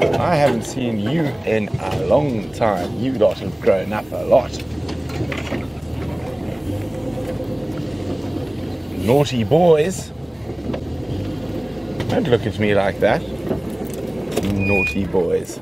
I haven't seen you in a long time. You lot have grown up a lot. Naughty boys. Don't look at me like that. Naughty boys.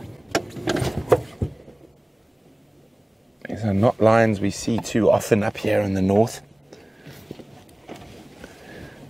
These are not lions we see too often up here in the north.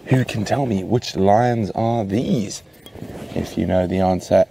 Who can tell me which lions are these? If you know the answer,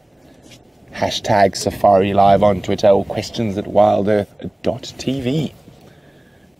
hashtag Safari Live on Twitter or questions at wildearth.tv.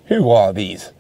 Who are these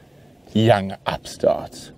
young upstarts?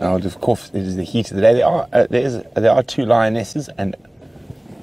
Now, of course, it is the heat of the day. There are uh, there is there are two lionesses and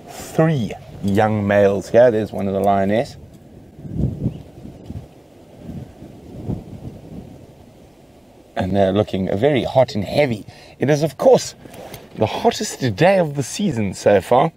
three young males here. There's one of the lioness. And they're looking very hot and heavy. It is, of course, the hottest day of the season so far.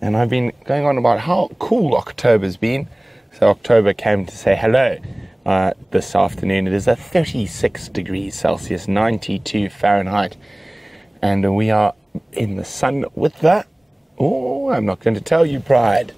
And I've been going on about how cool October's been. So October came to say hello uh, this afternoon. It is a 36 degrees Celsius, 92 Fahrenheit. And we are in the sun with that. Oh, I'm not going to tell you, Pride.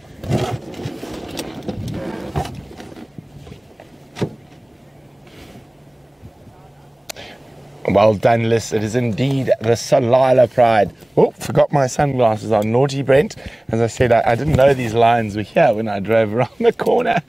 Well done, Liz. It is indeed the Tsalala Pride. Oh, forgot my sunglasses on. Naughty Brent. As I said, I, I, didn't know these lions were here when I drove around the corner.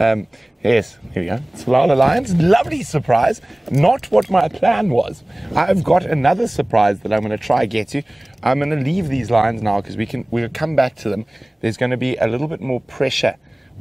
Um, yes, here we go. Tsalala Lions. Lovely surprise. Not what my plan was. I've got another surprise that I'm going to try get to. I'm going to leave these lions now because we can we'll come back to them. There's going to be a little bit more pressure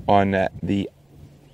on uh, the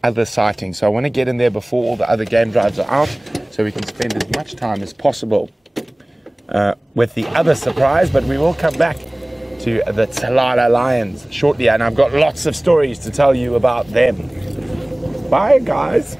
other sighting. So I want to get in there before all the other game drives are out so we can spend as much time as possible uh, with the other surprise. But we will come back to the Tsalala Lions shortly, and I've got lots of stories to tell you about them. Bye, guys.